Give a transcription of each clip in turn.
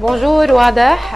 بونجور واضح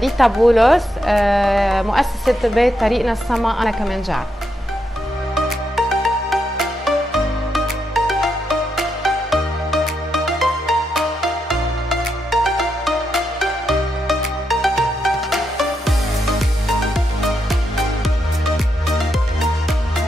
ريتا بولس آه مؤسسة بيت طريقنا السما أنا كمان جعل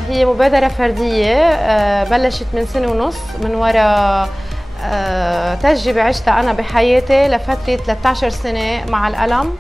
هي مبادرة فردية آه، بلشت من سنة ونص من وراء تجربة عشتها أنا بحياتي لفترة 13 سنة مع الألم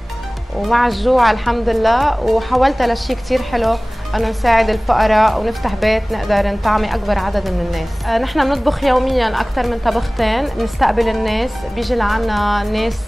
ومع الجوع الحمد لله وحولتها لشيء كثير حلو أنه نساعد الفقراء ونفتح بيت نقدر نطعمي أكبر عدد من الناس. آه، نحن بنطبخ يوميا أكثر من طبختين بنستقبل الناس بيجي لعنا ناس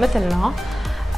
مثلنا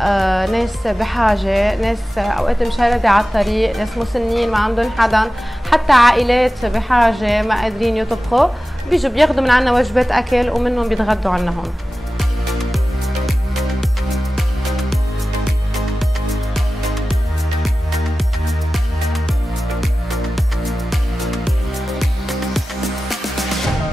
آه، ناس بحاجة ناس أوقات مشردة على الطريق ناس مسنين ما عندهم حدا. حتى عائلات بحاجة ما قادرين يطبخوا بيجوا بياخذوا من عنا وجبات أكل ومنهم بيتغدوا عنا هون.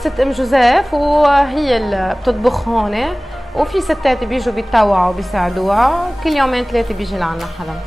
ست أم جوزيف وهي اللي بتطبخ هون وفي ستات بيجوا بيتطوعوا بيساعدوها كل يومين ثلاثة بيجي لعنا حدا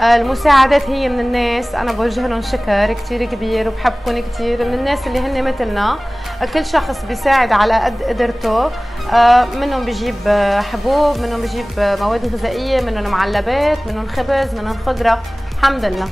المساعدات هي من الناس. أنا بوجه لهم شكر كثير كبير وبحبكم كثير من الناس اللي هن مثلنا. كل شخص بيساعد على قد قدرته. منهم بيجيب حبوب منهم بيجيب مواد غذائية منهم معلبات منهم خبز منهم خضرة. الحمد لله.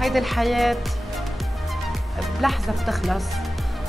هيدي الحياة بلحظة بتخلص.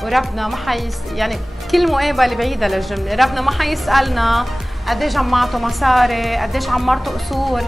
وربنا ما حيس يعني كل مقابلة بعيدة للجملة. ربنا ما حيسألنا قديش جمعتوا مصاري قديش عمرتوا قصور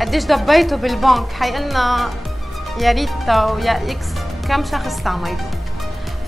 قديش دبيتوا بالبنك. حيقلنا يا ريتا ويا إكس كم شخص تعميتوا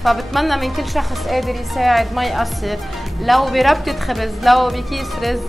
فبتمنى من كل شخص قادر يساعد ما يقصر. لو بربطة خبز لو بكيس رز.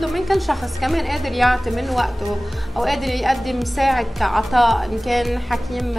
بطلب من كل شخص كمان قادر يعطي من وقته أو قادر يقدم ساعة عطاء إن كان حكيم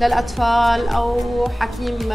للأطفال أو حكيم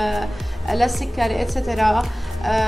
للسكري اتسترا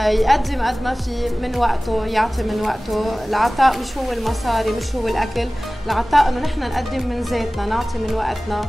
يقدم قد ما في من وقته يعطي من وقته. العطاء مش هو المصاري مش هو الأكل. العطاء إنه نحن نقدم من ذاتنا نعطي من وقتنا.